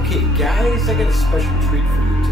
Okay, guys, I got a special treat for you today.